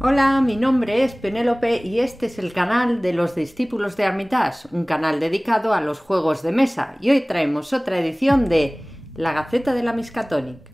Hola, mi nombre es Penélope y este es el canal de los discípulos de Armitage, un canal dedicado a los juegos de mesa. Y hoy traemos otra edición de La Gaceta de la Miskatonic.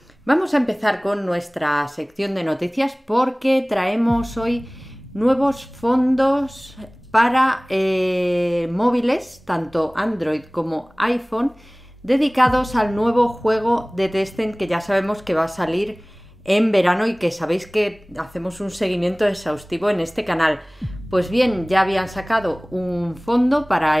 Vamos a empezar con nuestra sección de noticias porque traemos hoy nuevos fondos para eh, móviles, tanto Android como iPhone, dedicados al nuevo juego de Destin que ya sabemos que va a salir en verano y que sabéis que hacemos un seguimiento exhaustivo en este canal. Pues bien, ya habían sacado un fondo para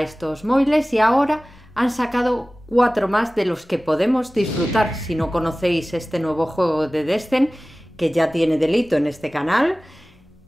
estos móviles y ahora han sacado cuatro más de los que podemos disfrutar si no conocéis este nuevo juego de Destin que ya tiene delito en este canal.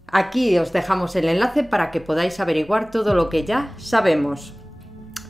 Aquí os dejamos el enlace para que podáis averiguar todo lo que ya sabemos.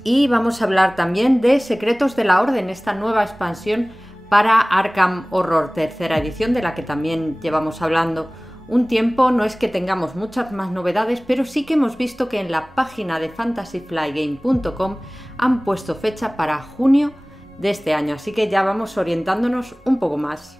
Y vamos a hablar también de Secretos de la Orden, esta nueva expansión para Arkham Horror, tercera edición de la que también llevamos hablando un tiempo. No es que tengamos muchas más novedades, pero sí que hemos visto que en la página de fantasyflygame.com han puesto fecha para junio de este año, así que ya vamos orientándonos un poco más.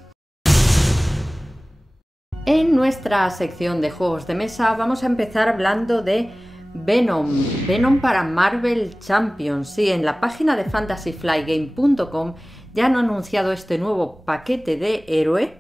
En nuestra sección de juegos de mesa vamos a empezar hablando de Venom, Venom para Marvel Champions. Sí, en la página de fantasyflygame.com ya han anunciado este nuevo paquete de héroe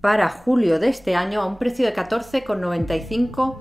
para julio de este año a un precio de 14,95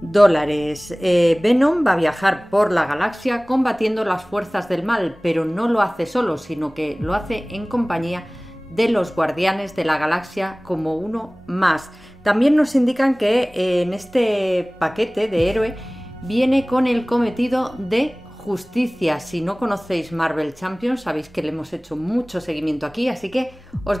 dólares. Eh, Venom va a viajar por la galaxia combatiendo las fuerzas del mal, pero no lo hace solo, sino que lo hace en compañía de los guardianes de la galaxia como uno más. También nos indican que eh, en este paquete de héroe viene con el cometido de justicia. Si no conocéis Marvel Champions, sabéis que le hemos hecho mucho seguimiento aquí, así que os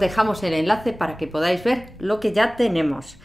dejamos el enlace para que podáis ver lo que ya tenemos.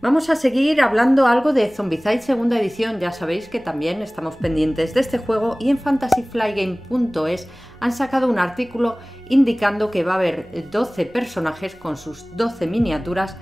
Vamos a seguir hablando algo de Zombicide segunda edición, ya sabéis que también estamos pendientes de este juego y en fantasyflygame.es han sacado un artículo indicando que va a haber 12 personajes con sus 12 miniaturas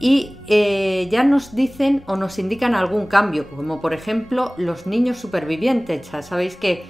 y eh, ya nos dicen o nos indican algún cambio, como por ejemplo los niños supervivientes. Ya sabéis que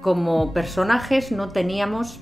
como personajes no teníamos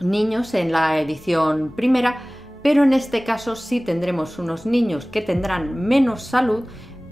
niños en la edición primera, pero en este caso sí tendremos unos niños que tendrán menos salud,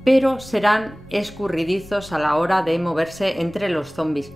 pero serán escurridizos a la hora de moverse entre los zombies.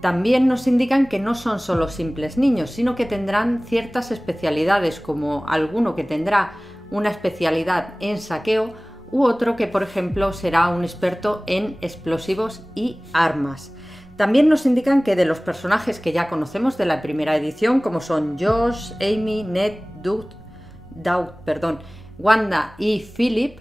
También nos indican que no son solo simples niños, sino que tendrán ciertas especialidades, como alguno que tendrá una especialidad en saqueo u otro que por ejemplo será un experto en explosivos y armas. También nos indican que de los personajes que ya conocemos de la primera edición, como son Josh, Amy, Ned, Doug, perdón, Wanda y Philip,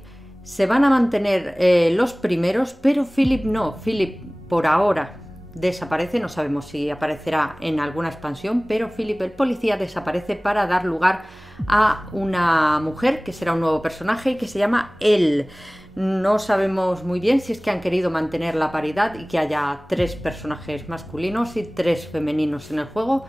se van a mantener eh, los primeros, pero Philip no. Philip por ahora desaparece, no sabemos si aparecerá en alguna expansión, pero Philip el policía desaparece para dar lugar a una mujer que será un nuevo personaje y que se llama él. No sabemos muy bien si es que han querido mantener la paridad y que haya tres personajes masculinos y tres femeninos en el juego,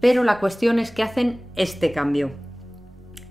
pero la cuestión es que hacen este cambio.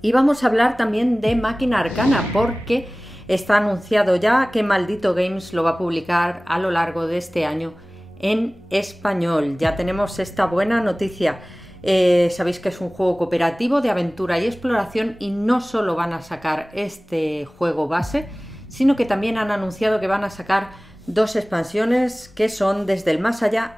Y vamos a hablar también de Máquina Arcana porque está anunciado ya que Maldito Games lo va a publicar a lo largo de este año en español. Ya tenemos esta buena noticia. Eh, sabéis que es un juego cooperativo de aventura y exploración y no solo van a sacar este juego base, sino que también han anunciado que van a sacar dos expansiones que son desde el más allá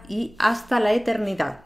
y hasta la eternidad.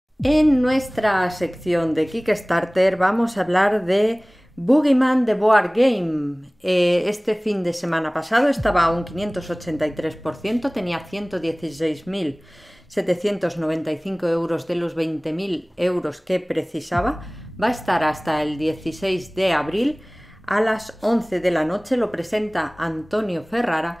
En nuestra sección de Kickstarter vamos a hablar de Boogeyman The Board Game. Eh, este fin de semana pasado estaba a un 583%, tenía 116.795 euros de los 20.000 euros que precisaba. Va a estar hasta el 16 de abril a las 11 de la noche. Lo presenta Antonio Ferrara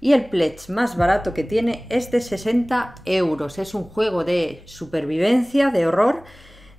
y el pledge más barato que tiene es de 60 euros. Es un juego de supervivencia, de horror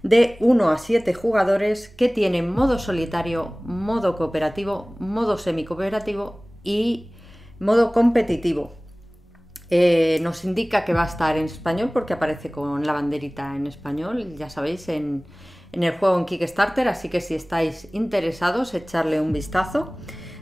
de 1 a 7 jugadores que tienen modo solitario, modo cooperativo, modo semi-cooperativo y modo competitivo. Eh, nos indica que va a estar en español porque aparece con la banderita en español, ya sabéis, en, en el juego en Kickstarter, así que si estáis interesados, echarle un vistazo.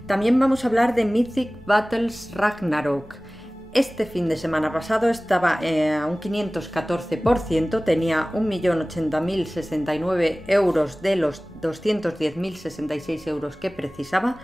También vamos a hablar de Mythic Battles Ragnarok. Este fin de semana pasado estaba eh, a un 514%, tenía 1.080.069 euros de los 210.066 euros que precisaba.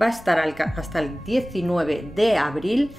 Va a estar hasta el 19 de abril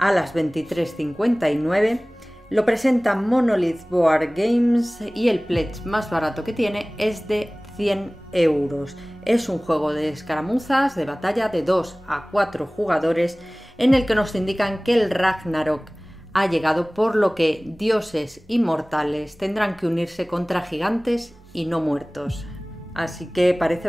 a las 23.59. Lo presenta Monolith Board Games y el pledge más barato que tiene es de 100 euros. Es un juego de escaramuzas, de batalla de 2 a 4 jugadores en el que nos indican que el Ragnarok ha llegado por lo que dioses inmortales tendrán que unirse contra gigantes y no muertos. Así que parece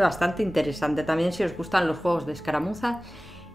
bastante interesante también si os gustan los juegos de escaramuza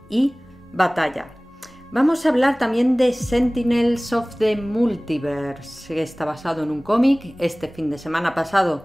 y batalla. Vamos a hablar también de Sentinels of the Multiverse, que está basado en un cómic. Este fin de semana pasado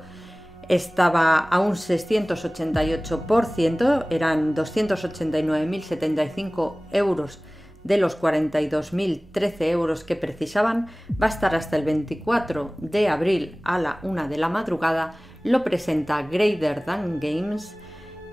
estaba a un 688%, eran 289.075 euros de los 42.013 euros que precisaban. Va a estar hasta el 24 de abril a la 1 de la madrugada. Lo presenta Greater Than Games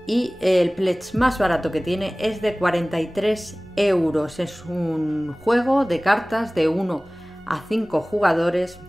y el pledge más barato que tiene es de 43 euros. Es un juego de cartas de 1 a 5 jugadores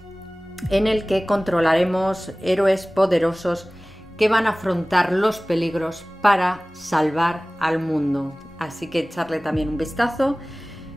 en el que controlaremos héroes poderosos que van a afrontar los peligros para salvar al mundo. Así que echarle también un vistazo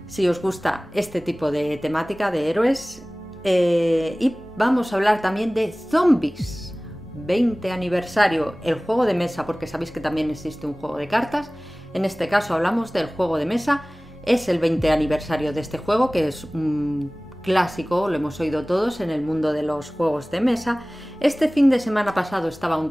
si os gusta este tipo de temática de héroes. Eh, y vamos a hablar también de zombies 20 aniversario el juego de mesa, porque sabéis que también existe un juego de cartas. En este caso hablamos del juego de mesa. Es el 20 aniversario de este juego, que es un clásico, lo hemos oído todos en el mundo de los juegos de mesa. Este fin de semana pasado estaba un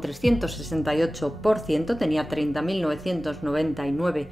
368%, tenía 30.999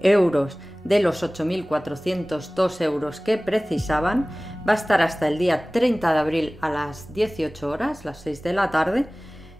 euros de los 8.402 euros que precisaban. Va a estar hasta el día 30 de abril a las 18 horas, las 6 de la tarde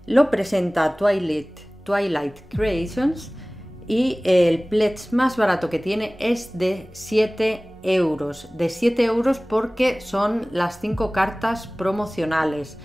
lo presenta Twilight, Creations y el pledge más barato que tiene es de 7 euros. De 7 euros porque son las 5 cartas promocionales.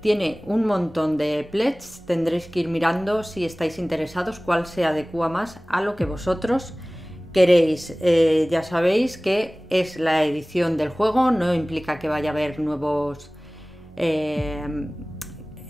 Tiene un montón de pledges, tendréis que ir mirando si estáis interesados cuál se adecua más a lo que vosotros queréis. Eh, ya sabéis que es la edición del juego, no implica que vaya a haber nuevos eh,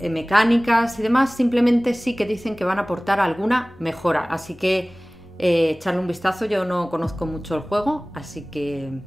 mecánicas y demás, simplemente sí que dicen que van a aportar alguna mejora. Así que eh, echarle un vistazo, yo no conozco mucho el juego, así que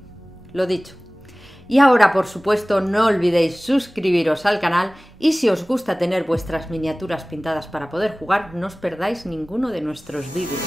lo dicho. Y ahora, por supuesto, no olvidéis suscribiros al canal y si os gusta tener vuestras miniaturas pintadas para poder jugar, no os perdáis ninguno de nuestros vídeos.